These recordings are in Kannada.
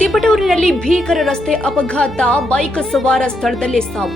ತಿಪಟೂರಿನಲ್ಲಿ ಭೀಕರ ರಸ್ತೆ ಅಪಘಾತ, ಬೈಕ್ ಸವಾರ ಸ್ಥಳದಲ್ಲೇ ಸಾವು.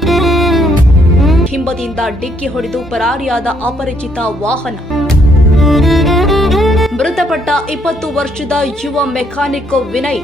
ಹಿಂಬದಿಯಿಂದ ಡಿಕ್ಕಿ ಹೊಡೆದು ಪರಾರಿಯಾದ ಅಪರಿಚಿತ ವಾಹನ. ಮೃತಪಟ್ಟ ಇಪ್ಪತ್ತು ವರ್ಷದ ಯುವ ಮೆಕ್ಯಾನಿಕ್ ವಿನಯ್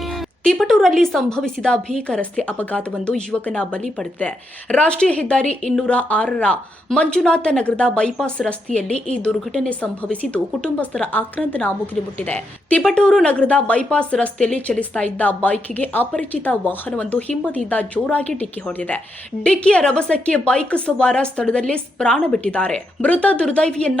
ತಿಪಟೂರಲ್ಲಿ ಸಂಭವಿಸಿದ ಭೀಕರ ರಸ್ತೆ ಅಪಘಾತವೊಂದು ಯುವಕನ ಬಲಿ ಪಡೆದಿದೆ. ರಾಷ್ಟ್ರೀಯ ಹೆದ್ದಾರಿ ಇನ್ನೂರ ಆರರ ಮಂಜುನಾಥ ನಗರದ ಬೈಪಾಸ್ ರಸ್ತೆಯಲ್ಲಿ ಈ ದುರ್ಘಟನೆ ಸಂಭವಿಸಿದ್ದು ಕುಟುಂಬಸ್ಥರ ಆಕ್ರಂದನ ಮುಗಿಲು ಮುಟ್ಟಿದೆ. ತಿಪಟೂರು ನಗರದ ಬೈಪಾಸ್ ರಸ್ತೆಯಲ್ಲಿ ಚಲಿಸ್ತಾ ಇದ್ದ ಬೈಕ್ಗೆ ಅಪರಿಚಿತ ವಾಹನವೊಂದು ಹಿಂಬದಿಯಿಂದ ಜೋರಾಗಿ ಡಿಕ್ಕಿ ಹೊಡೆದಿದೆ. ಡಿಕ್ಕಿಯ ರಭಸಕ್ಕೆ ಬೈಕ್ ಸವಾರ ಸ್ಥಳದಲ್ಲೇ ಪ್ರಾಣ ಬಿಟ್ಟಿದ್ದಾರೆ. ಮೃತ ದುರ್ದೈವಿಯನ್ನ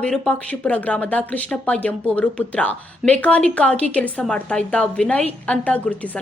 ವಿರೂಪಾಕ್ಷಿಪುರ ಗ್ರಾಮದ ಕೃಷ್ಣಪ್ಪ ಎಂಬುವರು ಪುತ್ರ. ಮೆಕ್ಯಾನಿಕ್ ಆಗಿ ಕೆಲಸ ಮಾಡ್ತಾ ಇದ್ದ ವಿನಯ್ ಅಂತ ಗುರುತಿಸಲಾಗಿದೆ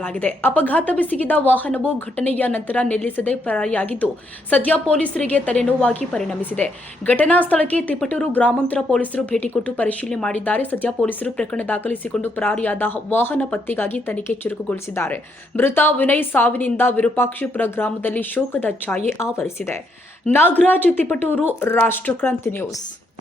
ಅಪಘಾತ ಬಿಸಿಗಿದ ವಾಹನವು ಘಟನೆಯ ನಂತರ ನಿಲ್ಲಿಸದೆ ಪರಾರಿಯಾಗಿದ್ದು, ಸದ್ಯ ಪೊಲೀಸರಿಗೆ ತಲೆನೋವಾಗಿ ಪರಿಣಮಿಸಿದೆ. ಘಟನಾ ಸ್ಥಳಕ್ಕೆ ತಿಪಟೂರು ಗ್ರಾಮಾಂತರ ಪೊಲೀಸರು ಭೇಟಿ ಕೊಟ್ಟು ಪರಿಶೀಲನೆ ಮಾಡಿದ್ದಾರೆ. ಸದ್ಯ ಪೊಲೀಸರು ಪ್ರಕರಣ ದಾಖಲಿಸಿಕೊಂಡು ಪರಾರಿಯಾದ ವಾಹನ ಪತ್ತೆಗಾಗಿ ತನಿಖೆ ಚುರುಕುಗೊಳಿಸಿದ್ದಾರೆ. ಮೃತ ವಿನಯ್ ಸಾವಿನಿಂದ ವಿರೂಪಾಕ್ಷಿಪುರ ಗ್ರಾಮದಲ್ಲಿ ಶೋಕದ ಛಾಯೆ ಆವರಿಸಿದೆ. ನಾಗರಾಜ್, ತಿಪಟೂರು, ರಾಷ್ಟ್ರಕ್ರಾಂತಿ ನ್ಯೂಸ್.